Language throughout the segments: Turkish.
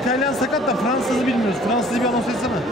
İtalyan sakat da Fransızı bilmiyoruz. Fransızı bir anons etsene.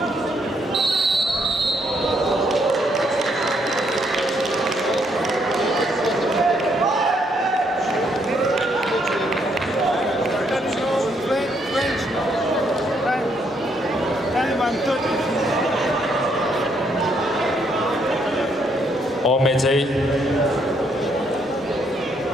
Ometi,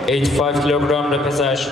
85 kg repesage.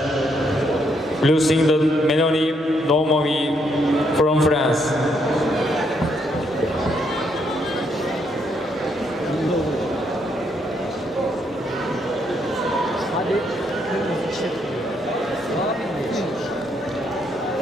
Losing the Melanie Domovi from France.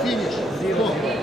Finish.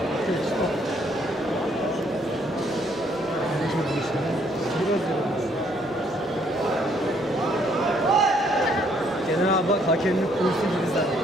Kenan abi bak hakemlik kursu gibi zaten.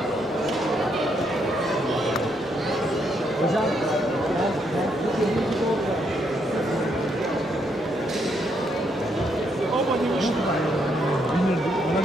Hocam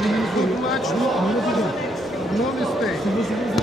Bilirdi. Maç no anlatacağım. No mistake.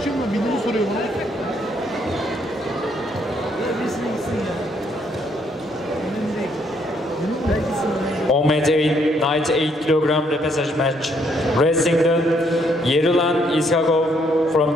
17 eight, 98 kilogram passage match. Red the Yerulan Iskakov from